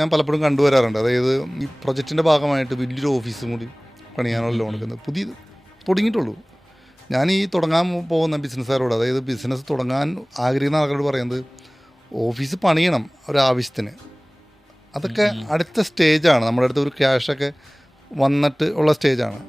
ഞാൻ പലപ്പോഴും കണ്ടുവരാറുണ്ട് അതായത് ഈ പ്രൊജക്റ്റിന്റെ ഭാഗമായിട്ട് വലിയൊരു ഓഫീസും കൂടി പണിയാനുള്ള ലോൺ എടുക്കുന്നത്. പുതിയ തുടങ്ങിയിട്ടുള്ളൂ. ഞാൻ ഈ തുടങ്ങാൻ പോകുന്ന ബിസിനസ്സുകാരോട് അതായത് ബിസിനസ് തുടങ്ങാൻ ആഗ്രഹിക്കുന്ന ആൾക്കാരോട് പറയുന്നത് ഓഫീസ് പണിയണം ഒരാവശ്യത്തിന്. അതൊക്കെ അടുത്ത സ്റ്റേജാണ് നമ്മുടെ അടുത്ത് ഒരു ക്യാഷൊക്കെ വന്നിട്ട് ഉള്ള സ്റ്റേജാണ്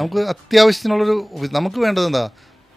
നമുക്ക് അത്യാവശ്യത്തിനുള്ളൊരു ഓഫീസ് നമുക്ക് വേണ്ടത് എന്താ?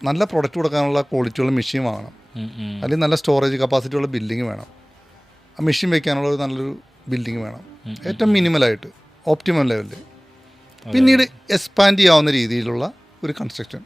നല്ല പ്രൊഡക്റ്റ് കൊടുക്കാനുള്ള ക്വാളിറ്റിയുള്ള മെഷീൻ വാങ്ങണം. അല്ലെങ്കിൽ നല്ല സ്റ്റോറേജ് കപ്പാസിറ്റി ഉള്ള ബിൽഡിങ് വേണം. ആ മെഷീൻ വയ്ക്കാനുള്ള ഒരു നല്ലൊരു ബിൽഡിങ് വേണം. ഏറ്റവും മിനിമലായിട്ട് ഓപ്റ്റിമം ലെവലിൽ പിന്നീട് എക്സ്പാൻഡ് ചെയ്യാവുന്ന രീതിയിലുള്ള ഒരു കൺസ്ട്രക്ഷൻ.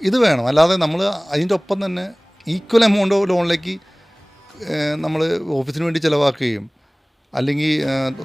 ഇത് വേണം. അല്ലാതെ നമ്മൾ അതിന്റെ ഒപ്പം തന്നെ ഈക്വൽ എമൗണ്ട് ലോണിലേക്ക് നമ്മൾ ഓഫീസിന് വേണ്ടി ചിലവാക്കുകയും അല്ലെങ്കിൽ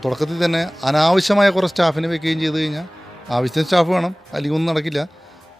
തുടക്കത്തിൽ തന്നെ അനാവശ്യമായ കുറേ സ്റ്റാഫിനെ വെക്കുകയും ചെയ്ത് കഴിഞ്ഞാൽ ആവശ്യത്തിന് സ്റ്റാഫ് വേണം അല്ലെങ്കിൽ ഒന്നും നടക്കില്ല.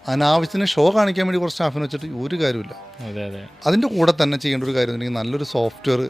അനാവശ്യത്തിന് ഷോ കാണിക്കാൻ വേണ്ടി കുറച്ച് സ്റ്റാഫിനെ വെച്ചിട്ട് ഒരു കാര്യമില്ല അതെ അതെ. അതിന്റെ കൂടെ തന്നെ ചെയ്യേണ്ട ഒരു കാര്യം നല്ലൊരു സോഫ്റ്റ്വെയർ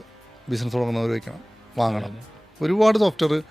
ബിസിനസ് തുടങ്ങുന്നവർ വയ്ക്കണം വാങ്ങണം ഒരുപാട് സോഫ്റ്റ്വെയർ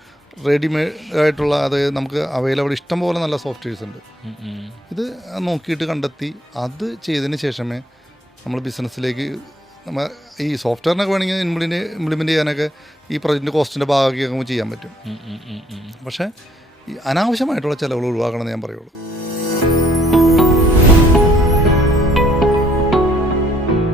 റെഡിമെയ്ഡ് ആയിട്ടുള്ള അതായത് നമുക്ക് അവൈലബിൾ ഇഷ്ടംപോലെ നല്ല സോഫ്റ്റ്വെയർസ് ഉണ്ട്. ഇത് നോക്കിയിട്ട് കണ്ടെത്തി അത് ചെയ്തതിന് ശേഷമേ നമ്മൾ ബിസിനസ്സിലേക്ക് നമ്മൾ ഈ സോഫ്റ്റ്വെയറിനൊക്കെ വേണമെങ്കിൽ ഇംപ്ലിമെന്റ് ഇംപ്ലിമെന്റ് ചെയ്യാനൊക്കെ ഈ പ്രൊജക്റ്റിന്റെ കോസ്റ്റിന്റെ ഭാഗമൊക്കെ ചെയ്യാൻ പറ്റും. പക്ഷേ ഈ അനാവശ്യമായിട്ടുള്ള ചിലവുകൾ ഒഴിവാക്കണം എന്ന് ഞാൻ പറയുള്ളൂ